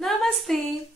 Namaste.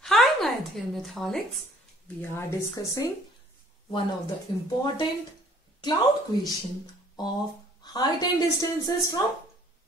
Hi my dear Metholics. We are discussing one of the important cloud question of height and distances from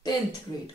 10th grade.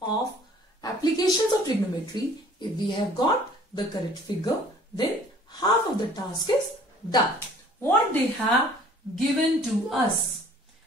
Of applications of trigonometry, if we have got the correct figure, then half of the task is done. What they have given to us.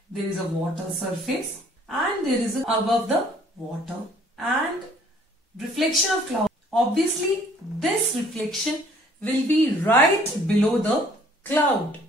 There is a water surface and there is above the water and reflection of cloud. Obviously, this reflection will be right below the cloud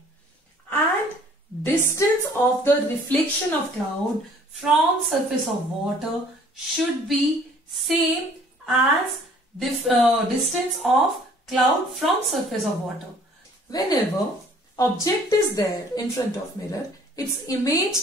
and distance of the reflection of cloud from surface of water should be same as uh, distance of cloud from surface of water. Whenever object is there in front of mirror, its image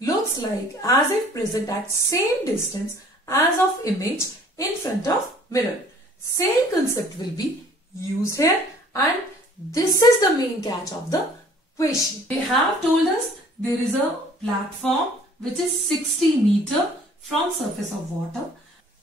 looks like as if present at same distance as of image in front of mirror. Same concept will be used here and this is the main catch of the question. They have told us there is a platform which is 60 meter from surface of water.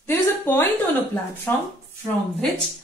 There is a point on a platform from which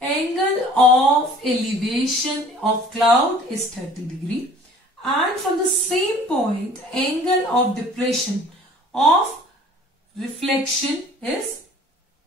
angle of elevation of cloud is 30 degree and from the same point angle of depression of reflection is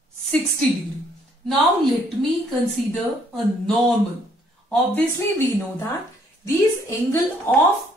60 degree. Now let me consider a normal. Obviously we know that these angle of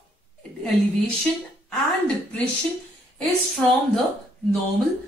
elevation and depression is from the normal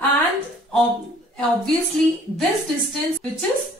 and obviously this distance which is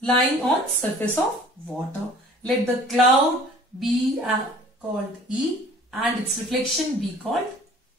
lying on surface of water. Let the cloud be uh, called E and its reflection be called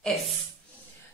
F.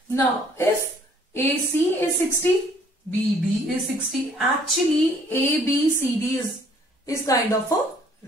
Now if AC is 60, BD is 60. Actually ABCD is, is kind of a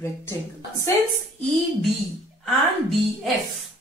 rectangle. Since ED and DF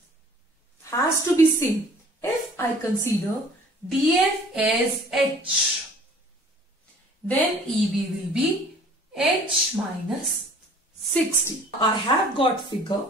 has to be same. If I consider DF as H, then EB will be H minus 60. I have got figure.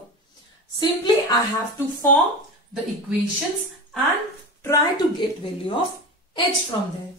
Simply I have to form the equations and try to get value of H from there.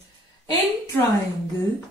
In triangle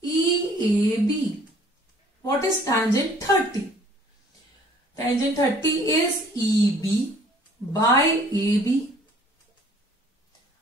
EAB, what is tangent 30? Tangent 30 is EB by AB.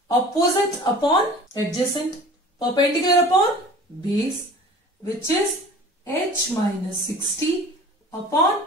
Opposite upon adjacent, perpendicular upon base, which is H minus 60 upon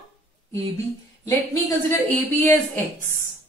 AB. Let me consider AB as X.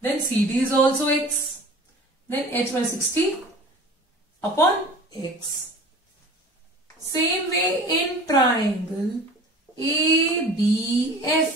Then CD is also X. Then H minus 60 upon X. Same way in triangle ABF.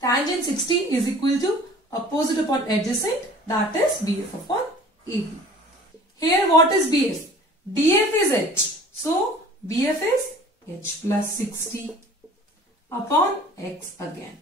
Tangent 60 is equal to opposite upon adjacent that is BF upon AB. Here what is BF? DF is H. So BF is H plus 60 upon X again.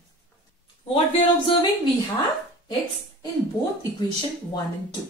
What we are observing? We have X in both equation 1 and 2.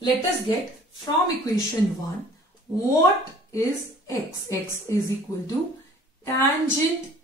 Let us get from equation 1 what is X? X is equal to tangent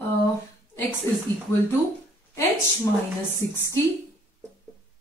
uh, x is equal to h minus 60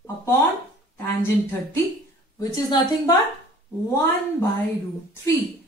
upon tangent 30 which is nothing but 1 by root 3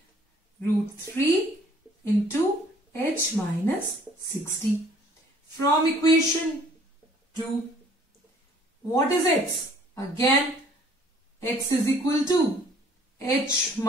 root 3 into h minus 60 from equation 2 what is x again x is equal to h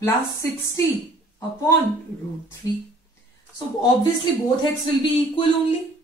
plus 60 upon root 3. So obviously both x will be equal only.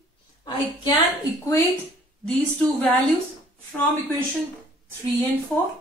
I can equate these two values from equation 3 and 4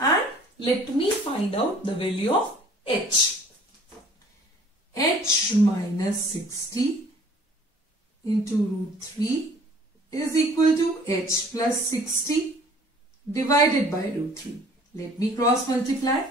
and let me find out the value of h. h minus 60 into root 3 is equal to h plus 60 divided by root 3. Let me cross multiply.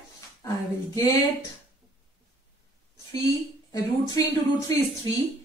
I will get 3, uh, root 3 into root 3 is 3.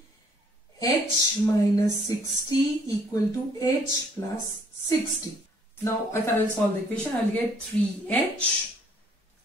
h minus 60 equal to h plus 60. Now, if I will solve the equation, I will get 3h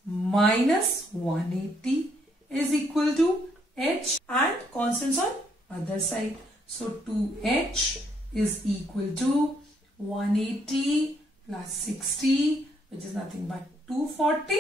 minus 180 is equal to h and constants on other side. So, 2h is equal to 180 plus 60 which is nothing but 240.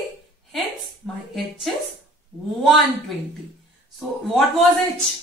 Hence my H is 120. So what was H?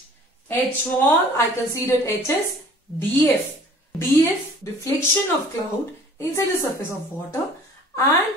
H was, I considered H as DF. DF, deflection of cloud inside the surface of water and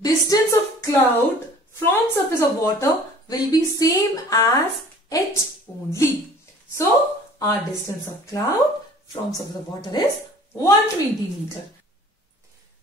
distance of cloud from surface of water will be same as H only. So our distance of cloud from surface of water is 120 meter.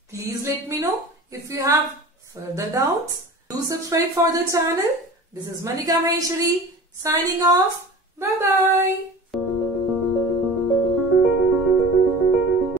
Please let me know if you have further doubts. Do subscribe for the channel. This is Manika Maheshwari signing off. Bye bye.